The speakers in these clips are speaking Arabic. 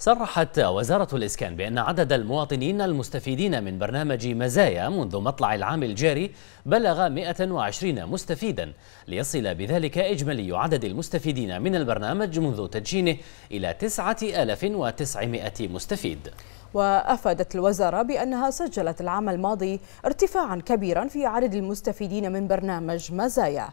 صرحت وزارة الإسكان بأن عدد المواطنين المستفيدين من برنامج مزايا منذ مطلع العام الجاري بلغ 120 مستفيدا. ليصل بذلك إجمالي عدد المستفيدين من البرنامج منذ تدشينه إلى 9900 مستفيد. وأفادت الوزارة بأنها سجلت العام الماضي ارتفاعا كبيرا في عدد المستفيدين من برنامج مزايا.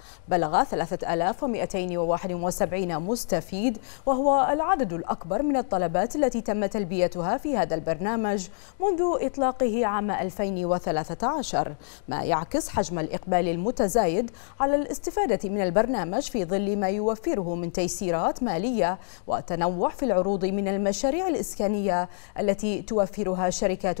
بلغ 3271 مستفيد وهو العدد الأكبر من الطلبات التي تم تلبيتها في هذا البرنامج منذ إطلاقه عام 2013 ما يعكس حجم الإقبال المتزايد على الاستفادة من البرنامج في ظل ما يوفره من تيسيرات مالية وتنوع في العروض من المشاريع الإسكانية التي توفرها شركات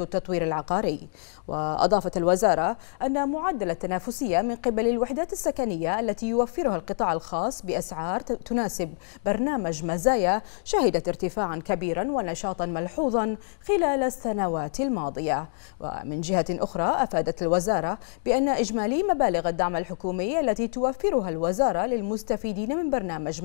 التطوير العقاري. وأضافت الوزارة أن معدل التنافسية من قبل الوحدات السكنية التي يوفرها القطاع الخاص بأسعار تناسب برنامج مزايا شهدت ارتفاعا كبيرا ونشاطا ملحوظا خلال السنوات الماضية. ومن جهة أخرى أفادت الوزارة بأن إجمالي مبالغ الدعم الحكومي التي توفرها الوزارة للمستفيدين من برنامج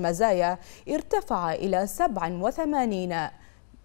مزايا ارتفع إلى 87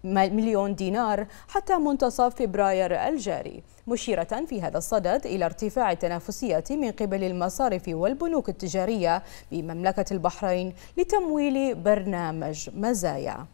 مليون دينار حتى منتصف فبراير الجاري مشيرة في هذا الصدد إلى ارتفاع التنافسية من قبل المصارف والبنوك التجارية بمملكة البحرين لتمويل برنامج مزايا.